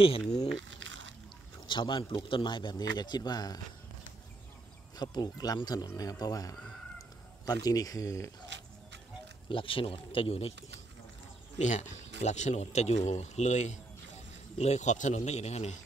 ที่เห็นชาวบ้านปลูกต้นไม้แบบนี้ อย่าคิดว่าเขาปลูกล้ำถนนนะครับ เพราะว่าความจริงนี่คือ หลักโฉนดจะอยู่ในนี่ฮะหลักโฉนดจะอยู่เลยเลยขอบถนนไม่อีกนะครับเนี่ย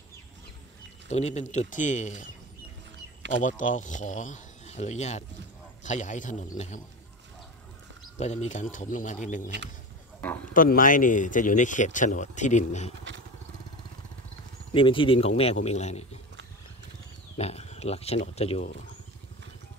ตรงนี้เป็นจุดที่อบตขออนุญาตขยายถนนนะครับ ก็จะมีการถมลงมาทีหนึ่งนะฮะต้นไม้นี่จะอยู่ในเขตโฉนดที่ดินนะฮะ นี่เป็นที่ดินของแม่ผมเองเลยเนี่ยนะหลักโฉนดจะอยู่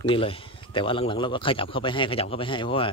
นี่เลย แต่ว่าหลังๆเราก็ขยับเข้าไปให้ขยับเข้าไปให้เพราะว่า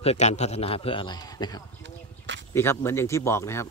เพื่อการพัฒนาเพื่ออะไรนะครับนี่ครับเหมือนอย่างที่บอกนะครับ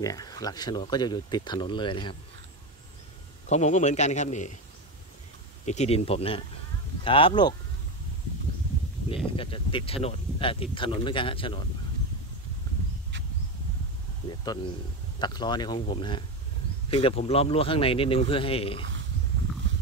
เนี่ยหลักโฉนดก็จะอยู่ติดถนนเลยนะครับ ของผมก็เหมือนกันครับนี่ที่ดินผมนะครับลูกเนี่ยก็จะติดโฉนดเออติดถนนเหมือนกันฮะโฉนด เนี่ยต้นตะเคราะห์เนี่ยของผมนะฮะเพียงแต่ผมล้อมรั้วข้างในนิดนึงเพื่อให้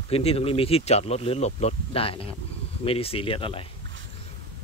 พื้นที่ตรงนี้มีที่จอดรถหรือหลบรถได้นะครับ ไม่ได้สีเรียสอะไร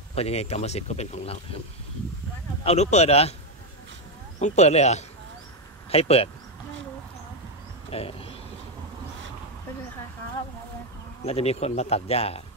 เพราะยังไงกรรมสิทธิ์ก็เป็นของเราครับ เอาหนูเปิดเหรอต้องเปิดเลยเหรอใครเปิดไม่รู้ครับเออเป็นใครครับครับน่าจะมีคนมาตัดหญ้าค